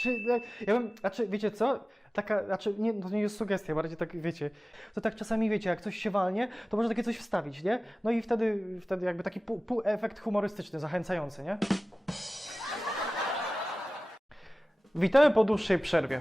Czy, e, ja bym, znaczy, wiecie co? Taka, znaczy, nie, to nie jest sugestia, bardziej tak, wiecie, to tak czasami, wiecie, jak coś się walnie, to można takie coś wstawić, nie? No i wtedy, wtedy jakby taki pół, pół efekt humorystyczny, zachęcający, nie? Witamy po dłuższej przerwie.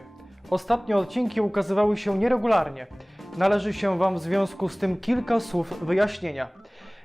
Ostatnie odcinki ukazywały się nieregularnie. Należy się Wam w związku z tym kilka słów wyjaśnienia.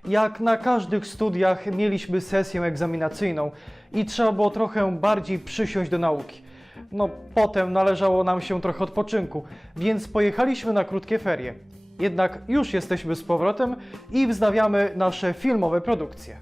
Jak na każdych studiach mieliśmy sesję egzaminacyjną i trzeba było trochę bardziej przysiąść do nauki. No, potem należało nam się trochę odpoczynku, więc pojechaliśmy na krótkie ferie. Jednak już jesteśmy z powrotem i wznawiamy nasze filmowe produkcje.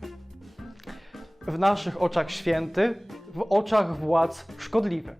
W naszych oczach święty, w oczach władz szkodliwy.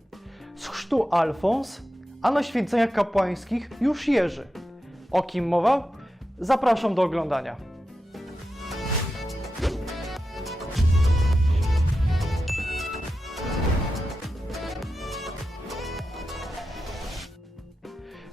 Z chrztu Alfons, a na święceniach kapłańskich już Jerzy. O kim mowa? Zapraszam do oglądania.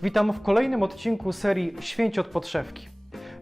Witam w kolejnym odcinku serii Święci od Podszewki.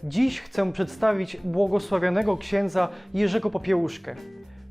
Dziś chcę przedstawić błogosławionego księdza Jerzego Popiełuszkę.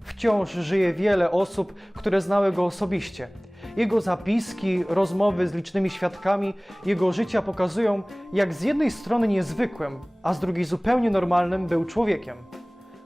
Wciąż żyje wiele osób, które znały go osobiście. Jego zapiski, rozmowy z licznymi świadkami jego życia pokazują, jak z jednej strony niezwykłym, a z drugiej zupełnie normalnym był człowiekiem.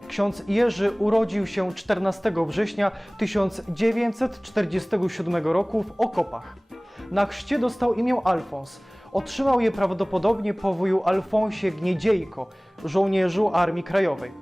Ksiądz Jerzy urodził się 14 września 1947 roku w Okopach. Na chrzcie dostał imię Alfons. Otrzymał je prawdopodobnie po wuju Alfonsie Gniedziejko, żołnierzu Armii Krajowej.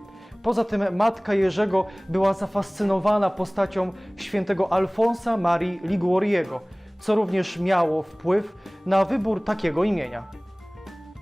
Poza tym matka Jerzego była zafascynowana postacią świętego Alfonsa Marii Liguoriego, co również miało wpływ na wybór takiego imienia.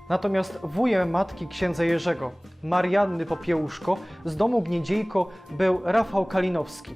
Natomiast wujem matki księdza Jerzego, Marianny Popiełuszko, z domu Gniedziejko był Rafał Kalinowski.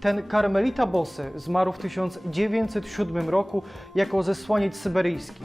Ten karmelita bosy zmarł w 1907 roku jako zesłaniec syberyjski.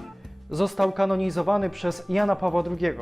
Został kanonizowany przez Jana Pawła II.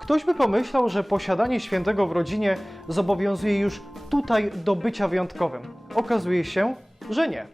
Ktoś by pomyślał, że posiadanie świętego w rodzinie zobowiązuje już tutaj do bycia wyjątkowym. Okazuje się, że nie.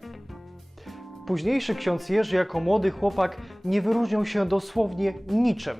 Późniejszy ksiądz Jerzy jako młody chłopak nie wyróżniał się dosłownie niczym.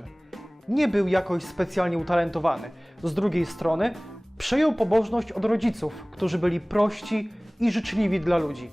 Nie był jakoś specjalnie utalentowany. Z drugiej strony przejął pobożność od rodziców, którzy byli prości i życzliwi dla ludzi.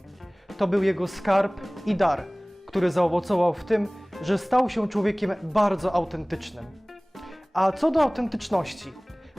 To był jego skarb i dar, który zaowocował w tym, że stał się człowiekiem bardzo autentycznym. A co do autentyczności,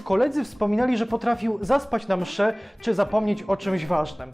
koledzy wspominali, że potrafił zaspać na mszę czy zapomnieć o czymś ważnym.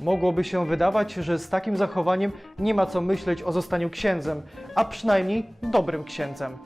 Mogłoby się wydawać, że z takim zachowaniem nie ma co myśleć o zostaniu księdzem, a przynajmniej dobrym księdzem.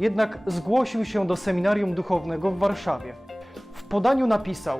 Jednak zgłosił się do seminarium duchownego w Warszawie. W podaniu napisał: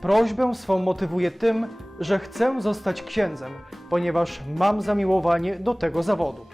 Prośbę swą motywuję tym, że chcę zostać księdzem, ponieważ mam zamiłowanie do tego zawodu.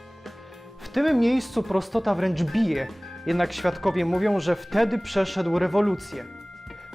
W tym miejscu prostota wręcz bije, jednak świadkowie mówią, że wtedy przeszedł rewolucję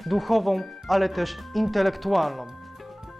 duchową, ale też intelektualną.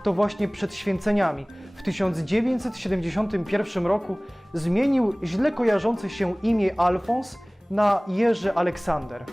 To właśnie przed święceniami w 1971 roku zmienił źle kojarzące się imię Alfons na Jerzy Aleksander.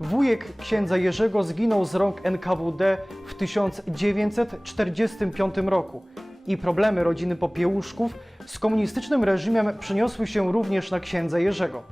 Wujek księdza Jerzego zginął z rąk NKWD w 1945 roku i problemy rodziny Popiełuszków z komunistycznym reżimem przeniosły się również na księdza Jerzego.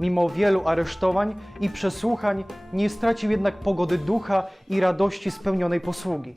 Mimo wielu aresztowań i przesłuchań nie stracił jednak pogody ducha i radości spełnionej posługi.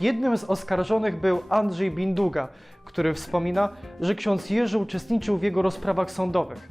Jednym z oskarżonych był Andrzej Binduga, który wspomina, że ksiądz Jerzy uczestniczył w jego rozprawach sądowych.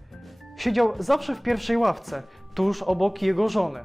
Siedział zawsze w pierwszej ławce, tuż obok jego żony.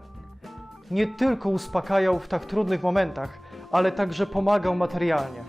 Nie tylko uspokajał w tak trudnych momentach, ale także pomagał materialnie.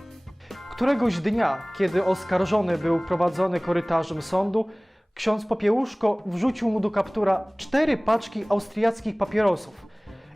Któregoś dnia, kiedy oskarżony był prowadzony korytarzem sądu, ksiądz Popiełuszko wrzucił mu do kaptura cztery paczki austriackich papierosów.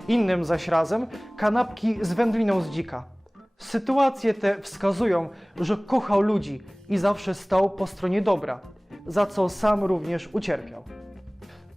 Innym zaś razem kanapki z wędliną z dzika. Sytuacje te wskazują, że kochał ludzi i zawsze stał po stronie dobra, za co sam również ucierpiał.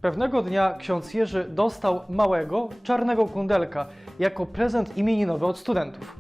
Pewnego dnia ksiądz Jerzy dostał małego, czarnego kundelka jako prezent imieninowy od studentów.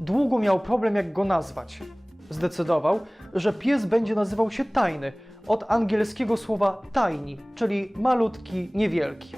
Długo miał problem, jak go nazwać. Zdecydował, że pies będzie nazywał się Tajny, od angielskiego słowa tajni, czyli malutki, niewielki.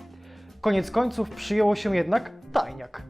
Koniec końców przyjęło się jednak Tajniak.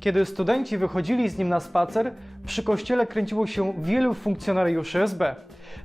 Kiedy studenci wychodzili z nim na spacer, przy kościele kręciło się wielu funkcjonariuszy SB.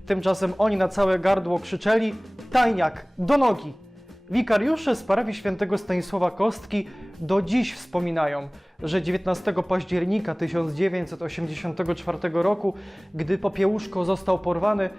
Tymczasem oni na całe gardło krzyczeli: Tajniak, do nogi! Wikariusze z parafii świętego Stanisława Kostki do dziś wspominają, że 19 października 1984 roku, gdy Popiełuszko został porwany,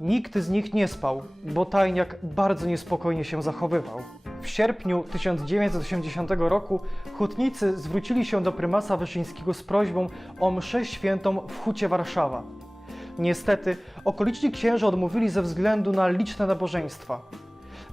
nikt z nich nie spał, bo tajniak bardzo niespokojnie się zachowywał. W sierpniu 1980 roku hutnicy zwrócili się do prymasa Wyszyńskiego z prośbą o mszę świętą w Hucie Warszawa. Niestety, okoliczni księża odmówili ze względu na liczne nabożeństwa.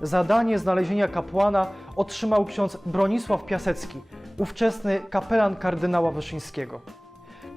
Zadanie znalezienia kapłana otrzymał ksiądz Bronisław Piasecki, ówczesny kapelan kardynała Wyszyńskiego.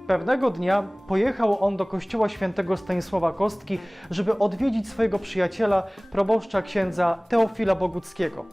Pewnego dnia pojechał on do kościoła świętego Stanisława Kostki, żeby odwiedzić swojego przyjaciela, proboszcza księdza Teofila Boguckiego.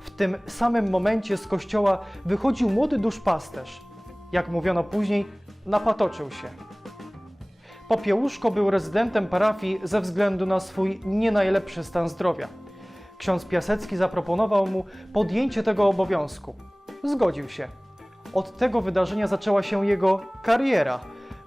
W tym samym momencie z kościoła wychodził młody duszpasterz. Jak mówiono później, napatoczył się. Popiełuszko był rezydentem parafii ze względu na swój nie najlepszy stan zdrowia. Ksiądz Piasecki zaproponował mu podjęcie tego obowiązku. Zgodził się. Od tego wydarzenia zaczęła się jego kariera.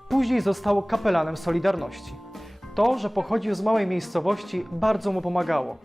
Później został kapelanem Solidarności. To, że pochodził z małej miejscowości, bardzo mu pomagało.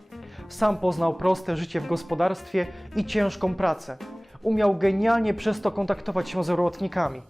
Sam poznał proste życie w gospodarstwie i ciężką pracę. Umiał genialnie przez to kontaktować się z robotnikami.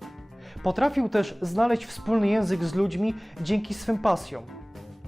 Potrafił też znaleźć wspólny język z ludźmi dzięki swym pasjom.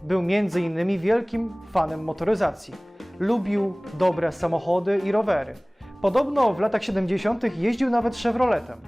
Był między innymi wielkim fanem motoryzacji. Lubił dobre samochody i rowery. Podobno w latach 70. jeździł nawet Chevroletem.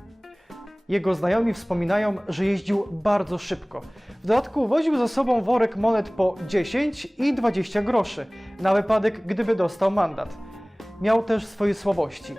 Jego znajomi wspominają, że jeździł bardzo szybko. W dodatku woził ze sobą worek monet po 10 i 20 groszy, na wypadek gdyby dostał mandat. Miał też swoje słabości.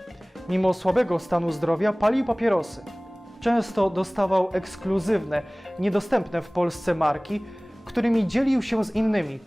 Mimo słabego stanu zdrowia palił papierosy. Często dostawał ekskluzywne, niedostępne w Polsce marki, którymi dzielił się z innymi.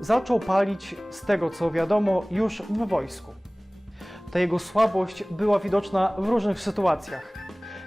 Zaczął palić, z tego co wiadomo, już w wojsku. Ta jego słabość była widoczna w różnych sytuacjach.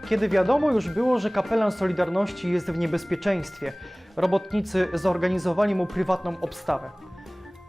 Kiedy wiadomo już było, że kapelan Solidarności jest w niebezpieczeństwie, robotnicy zorganizowali mu prywatną obstawę.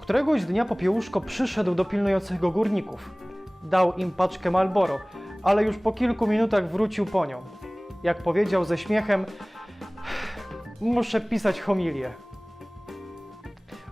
Któregoś dnia Popiełuszko przyszedł do pilnujących go górników. Dał im paczkę Malboro, ale już po kilku minutach wrócił po nią. Jak powiedział ze śmiechem, muszę pisać homilię.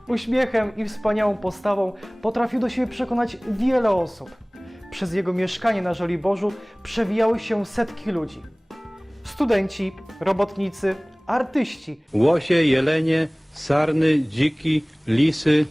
Uśmiechem i wspaniałą postawą potrafił do siebie przekonać wiele osób. Przez jego mieszkanie na Żoliborzu przewijały się setki ludzi. Studenci, robotnicy, artyści, Łosie, jelenie, sarny, dziki, lisy,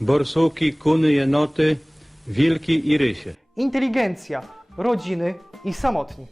borsuki, kuny, jenoty, wilki i rysie. inteligencja, rodziny i samotni.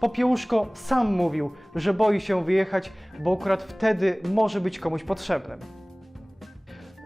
Popiełuszko sam mówił, że boi się wyjechać, bo akurat wtedy może być komuś potrzebnym.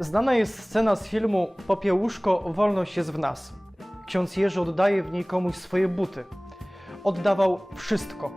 Znana jest scena z filmu Popiełuszko, wolność jest w nas. Ksiądz Jerzy oddaje w niej komuś swoje buty. Oddawał wszystko.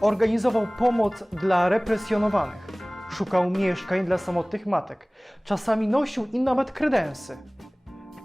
Organizował pomoc dla represjonowanych. Szukał mieszkań dla samotnych matek. Czasami nosił i nawet kredensy.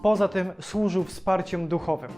Poza tym służył wsparciem duchowym.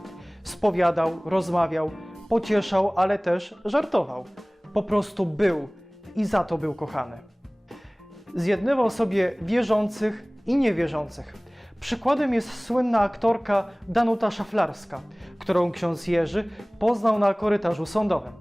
Spowiadał, rozmawiał, pocieszał, ale też żartował. Po prostu był i za to był kochany. Zjednywał sobie wierzących i niewierzących. Przykładem jest słynna aktorka Danuta Szaflarska, którą ksiądz Jerzy poznał na korytarzu sądowym.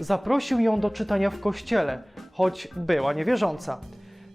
Zaprosił ją do czytania w kościele, choć była niewierząca.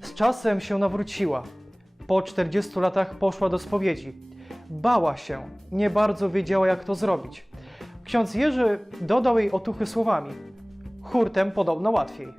Z czasem się nawróciła. Po 40 latach poszła do spowiedzi. Bała się, nie bardzo wiedziała jak to zrobić. Ksiądz Jerzy dodał jej otuchy słowami. Hurtem podobno łatwiej.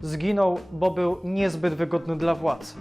Zginął, bo był niezbyt wygodny dla władz.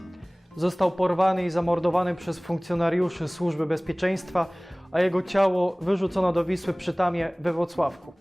Został porwany i zamordowany przez funkcjonariuszy Służby Bezpieczeństwa, a jego ciało wyrzucono do Wisły przy Tamie we Włocławku.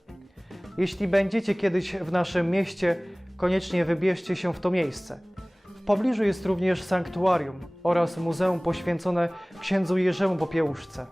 Jeśli będziecie kiedyś w naszym mieście, koniecznie wybierzcie się w to miejsce. W pobliżu jest również sanktuarium oraz muzeum poświęcone księdzu Jerzemu Popiełuszce.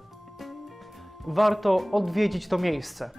Warto odwiedzić to miejsce.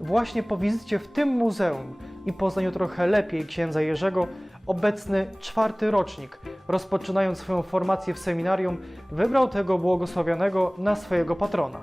Właśnie po wizycie w tym muzeum i poznaniu trochę lepiej księdza Jerzego, obecny czwarty rocznik, rozpoczynając swoją formację w seminarium, wybrał tego błogosławionego na swojego patrona.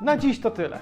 Na dziś to tyle.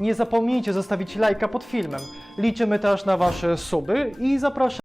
Nie zapomnijcie zostawić lajka pod filmem. Liczymy też na Wasze suby i zapraszam.